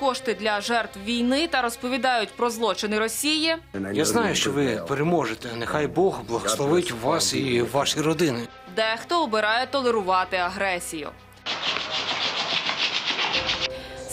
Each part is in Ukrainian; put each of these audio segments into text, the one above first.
кошти для жертв війни та розповідають про злочини Росії. Я знаю, що ви переможете. Нехай Бог благословить вас і ваші родини. Дехто обирає толерувати агресію.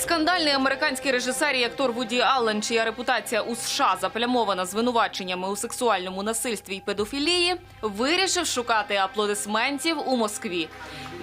Скандальний американський режисер і актор Вуді Аллен, чия репутація у США заплямована звинуваченнями у сексуальному насильстві й педофілії, вирішив шукати аплодисментів у Москві.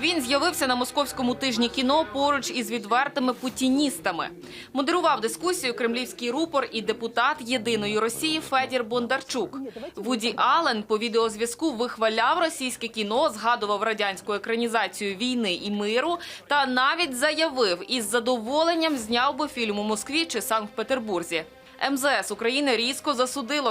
Він з'явився на московському тижні кіно поруч із відвертими путіністами. Модерував дискусію кремлівський рупор і депутат єдиної Росії Федір Бондарчук. Вуді Аллен по відеозв'язку вихваляв російське кіно, згадував радянську екранізацію війни і миру та навіть заявив, із задоволенням зняв би фільм у Москві чи Санкт-Петербурзі. МЗС України різко засудило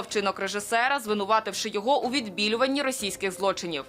вчинок режисера, звинувативши його у відбілюванні російських злочинів.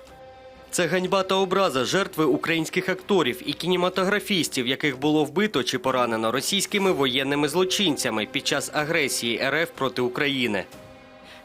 Це ганьба та образа жертви українських акторів і кінематографістів, яких було вбито чи поранено російськими воєнними злочинцями під час агресії РФ проти України.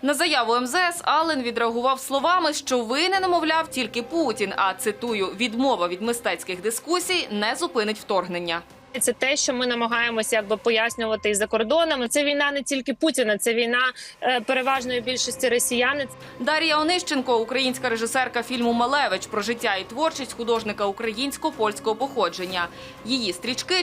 На заяву МЗС Аллен відреагував словами, що винен, мовляв, тільки Путін. А цитую, відмова від мистецьких дискусій не зупинить вторгнення. Це те, що ми намагаємося якби пояснювати і за кордонами. Це війна не тільки Путіна, це війна е, переважної більшості росіян. Дар'я Онищенко, українська режисерка фільму Малевич про життя і творчість художника українсько-польського походження. Її стрічки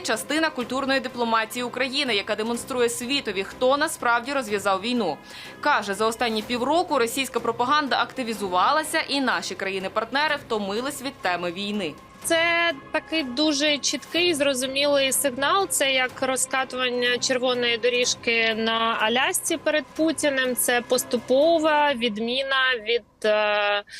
частина культурної дипломатії України, яка демонструє світові, хто насправді розв'язав війну. каже за останні півроку російська пропаганда активізувалася, і наші країни-партнери втомились від теми війни. Це такий дуже чіткий, зрозумілий сигнал. Це як розкатування червоної доріжки на Алясці перед Путіним. Це поступова відміна від е,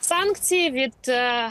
санкцій, від е,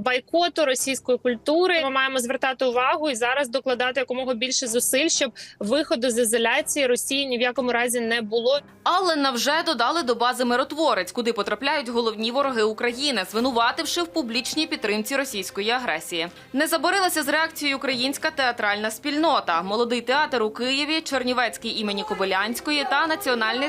байкоту російської культури. Ми маємо звертати увагу і зараз докладати якомога більше зусиль, щоб виходу з ізоляції Росії ні в якому разі не було. Аллена вже додали до бази миротворець, куди потрапляють головні вороги України, звинувативши в публічній підтримці російської агресії. Не заборилася з реакцією українська театральна спільнота, молодий театр у Києві, Чернівецький імені Кобилянської та Національний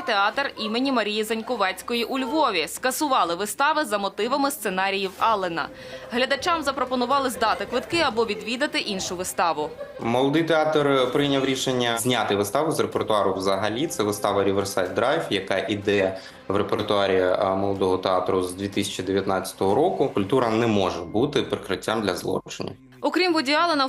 театр імені Марії Заньковецької у Львові скасували вистави за мотивами сценаріїв Аллена. Глядачам запропонували здати квитки або відвідати іншу виставу. Молодий театр прийняв рішення зняти виставу з репертуару взагалі. Це вистава Riverside Drive, яка іде в репертуарі молодого театру з 2019 року. Культура не може бути прикриттям для злочинів. Окрім Вуді Аллена, у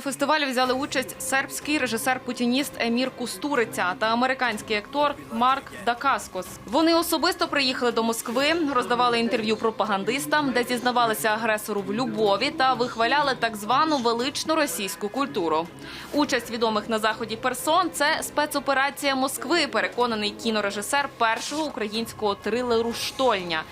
фестивалі взяли участь сербський режисер-путініст Емір Кустуриця та американський актор Марк Дакаскос. Вони особисто приїхали до Москви, роздавали інтерв'ю пропагандистам, де зізнавалися агресору в любові та вихваляли так звану величну російську культуру. Участь відомих на заході персон це спецоперація Москви. Переконаний кінорежисер першого українського трилеру Штольня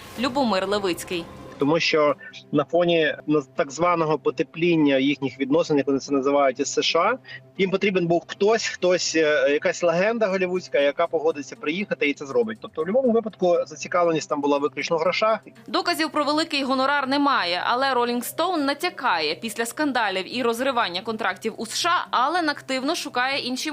Любомир Левицький. Тому що на фоні так званого потепління їхніх відносин, як вони це називають із США, їм потрібен був хтось, хтось, е, якась легенда голівудська, яка погодиться приїхати і це зробить. Тобто, в будь-якому випадку зацікавленість там була виключно в грошах. Доказів про великий гонорар немає, але Rolling Stone натякає після скандалів і розривання контрактів у США, Аллен активно шукає інші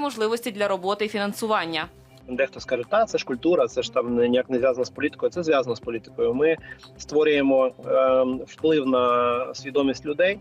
можливості для роботи і фінансування. Дехто скаже, та це ж культура, це ж там ніяк не зв'язано з політикою. Це зв'язано з політикою. Ми створюємо е, вплив на свідомість людей.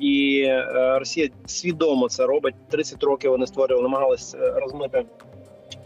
І е, Росія свідомо це робить. 30 років вони створювали, намагалися е, розмити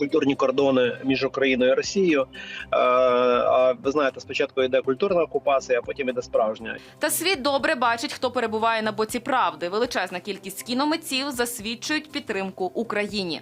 культурні кордони між Україною і Росією. Е, а ви знаєте, спочатку йде культурна окупація, а потім іде справжня. Та світ добре бачить, хто перебуває на боці правди. Величезна кількість кіномитців засвідчують підтримку Україні.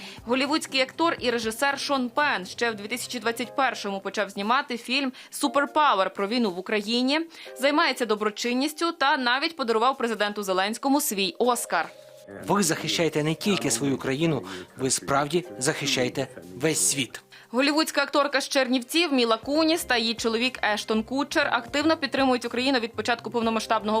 Голівудський актор і режисер Шон Пен ще в 2021-му почав знімати фільм «Суперпауер» про війну в Україні, займається доброчинністю та навіть подарував президенту Зеленському свій Оскар. Ви захищаєте не тільки свою країну, ви справді захищаєте весь світ. Голівудська акторка з Чернівців Міла Куніс та її чоловік Ештон Кучер активно підтримують Україну від початку повномасштабного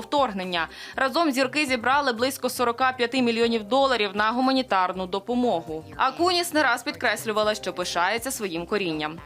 вторгнення. Разом зірки зібрали близько 45 мільйонів доларів на гуманітарну допомогу. А Куніс не раз підкреслювала, що пишається своїм корінням.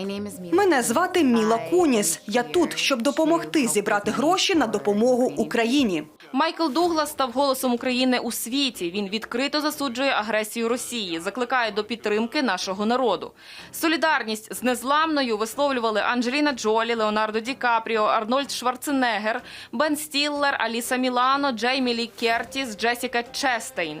Мене звати Міла Куніс. Я тут, щоб допомогти зібрати гроші на допомогу Україні. Майкл Дуглас став голосом України у світі. Він відкрито засуджує агресію Росії, закликає до підтримки нашого народу. Солідарність з незламною висловлювали Анджеліна Джолі, Леонардо Ді Капріо, Арнольд Шварценеггер, Бен Стіллер, Аліса Мілано, Джеймі Лі Кертіс, Джесіка Честейн.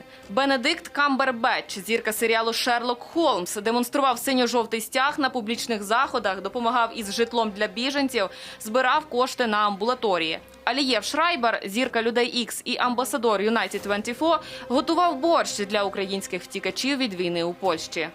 Бенедикт Камбербетч, зірка серіалу Шерлок Холмс, демонстрував синьо-жовтий стяг на публічних заходах, допомагав із житлом для біженців, збирав кошти на амбулаторії. Алієв Шрайбер, зірка людей Ікс і амбасадор United 24, готував борщ для українських втікачів від війни у Польщі.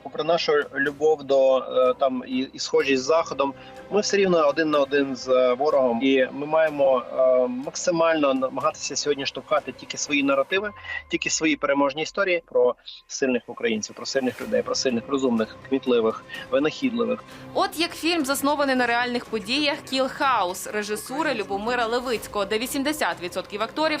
Попри нашу любов до е, там і, і схожість з заходом, ми все рівно один на один з е, ворогом, і ми маємо е, максимально намагатися сьогодні штовхати тільки свої наративи, тільки свої переможні історії про сильних українців, про сильних людей, про сильних розумних, кмітливих, винахідливих. От як фільм заснований на реальних подіях Кіл Хаус режисури Любомира Левицького, де 80% акторів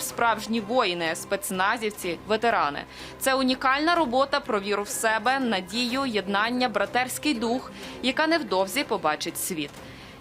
справжні воїни, спецназівці, ветерани. Це унікальна робота про віру в себе, надію, єднання, братерський дух, яка невдовзі побачить світ.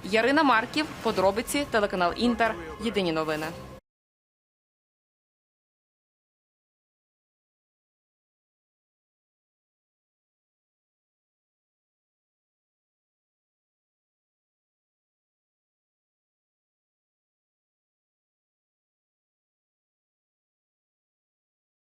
Ярина Марків, подробиці, телеканал Інтер. Єдині новини.